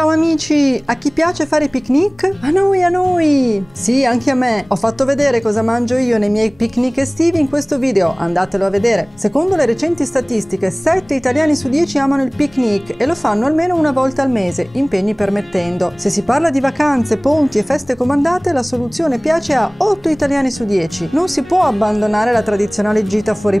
Ciao amici, a chi piace fare picnic? A noi, a noi! Sì, anche a me. Ho fatto vedere cosa mangio io nei miei picnic estivi in questo video, andatelo a vedere. Secondo le recenti statistiche, 7 italiani su 10 amano il picnic e lo fanno almeno una volta al mese, impegni permettendo. Se si parla di vacanze, ponti e feste comandate, la soluzione piace a 8 italiani su 10. Non si può abbandonare la tradizionale gita fuori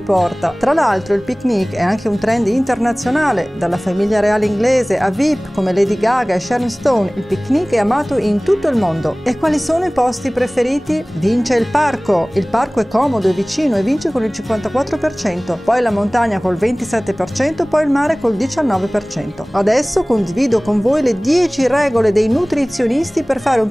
porta. Tra l'altro il picnic è anche un trend internazionale, dalla famiglia reale inglese a VIP come Lady Gaga Gaga e Sharon Stone, il picnic è amato in tutto il mondo. E quali sono i posti preferiti? Vince il parco. Il parco è comodo e vicino e vince con il 54%, poi la montagna col 27%, poi il mare col 19%. Adesso condivido con voi le 10 regole dei nutrizionisti per fare un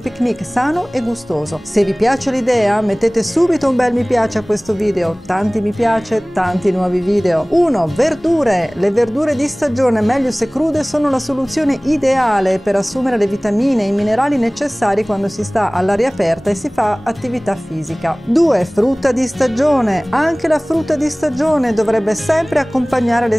picnic sano e gustoso. Se vi piace l'idea, mettete subito un bel mi piace a questo video. Tanti mi piace, tanti nuovi video. 1. Verdure. Le verdure di stagione, meglio se crude, sono la soluzione ideale ideale per assumere le vitamine e i minerali necessari quando si sta all'aria aperta e si fa attività fisica. 2. Frutta di stagione. Anche la frutta di stagione dovrebbe sempre accompagnare le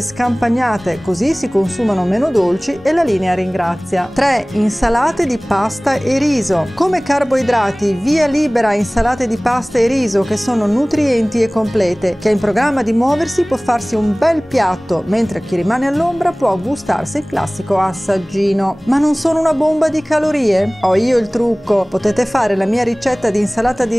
scampagnate, così si consumano meno dolci e la linea ringrazia. 3. Insalate di pasta e riso. Come carboidrati, via libera insalate di pasta e riso che sono nutrienti e complete. Chi è in programma di muoversi può farsi un bel piatto, mentre chi rimane all'ombra può gustarsi il classico assaggino. Ma non sono una bomba di calorie? Ho io il trucco. Potete fare la mia ricetta di insalata di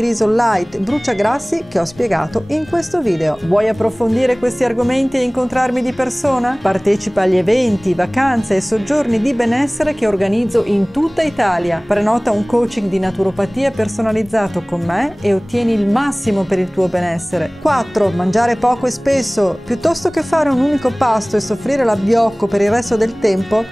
riso light bruciagrassi che ho spiegato in questo video. Vuoi approfondire questi argomenti e incontrarmi di persona? Partecipa agli eventi, vacanze e soggiorni di benessere che organizzo in tutta Italia. Prenota un coaching di naturopatia personalizzato con me e ottieni il massimo per il tuo benessere. 4. Mangiare poco e spesso. Piuttosto che fare un unico pasto e soffrire l'abbiocco per il resto del tempo,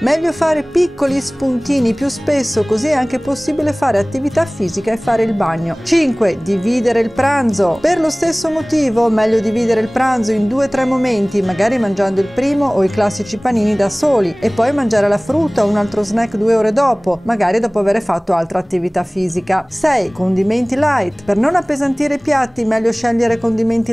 meglio fare piccoli spuntini più spesso così è anche possibile fare attività fisica e fare il bagno. 5. Dividere il pranzo. Per lo stesso motivo meglio dividere il pranzo in 2-3 momenti, magari mangiando il primo o i classici panini da soli e poi mangiare la frutta o un altro snack due ore dopo, magari dopo aver fatto altra attività fisica. 6. Condimenti light. Per non appesantire i piatti meglio scegliere condimenti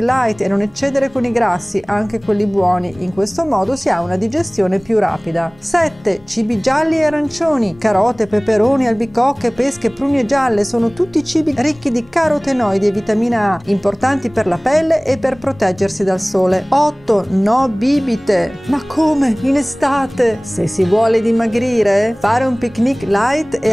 light e non eccedere con i grassi, anche quelli buoni. In questo modo si ha una digestione più rapida. 7. Cibi gialli e arancioni, carote, peperoni, albicocche, pesche, prugne gialle sono tutti cibi ricchi di carotenoidi e vitamina A, importanti per la pelle e per proteggersi dal sole. 8. No bibite. Ma come? In estate? Se si vuole dimagrire, fare un picnic light e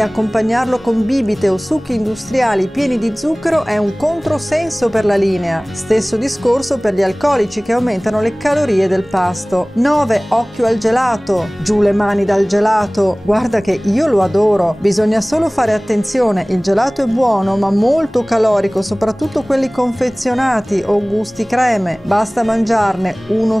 accompagnarlo con bibite o succhi industriali pieni di zucchero è un controsenso per la linea. Stesso discorso per gli alcolici che aumentano le calorie del pasto. 9. Occhio al gelato. Giù le mani dal gelato guarda che io lo adoro, bisogna solo fare attenzione, il gelato è buono ma molto calorico, soprattutto quelli confezionati o gusti creme, basta mangiarne uno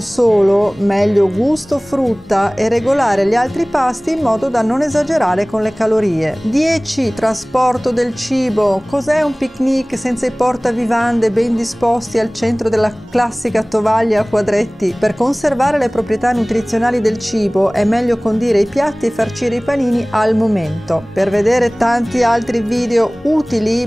solo, meglio gusto frutta e regolare gli altri pasti in modo da non esagerare con le calorie. 10. Trasporto del cibo, cos'è un picnic senza i portavivande ben disposti al centro della classica tovaglia a quadretti? Per conservare le proprietà nutrizionali del cibo è meglio condire i piatti e farci uscire i panini al momento. Per vedere tanti altri video utili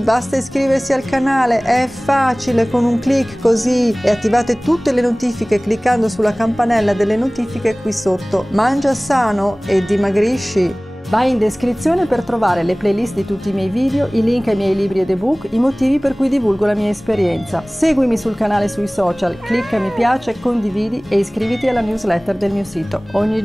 basta iscriversi al canale, è facile con un clic così e attivate tutte le notifiche cliccando sulla campanella delle notifiche qui sotto. Mangia sano e dimagrisci! Vai in descrizione per trovare le playlist di tutti i miei video, i link ai miei libri ed ebook, i motivi per cui divulgo la mia esperienza. Seguimi sul canale sui social, clicca mi piace, condividi e iscriviti alla newsletter del mio sito. Ogni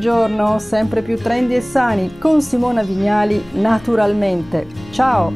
giorno sempre più trendy e sani con Simona Vignali naturalmente. Ciao!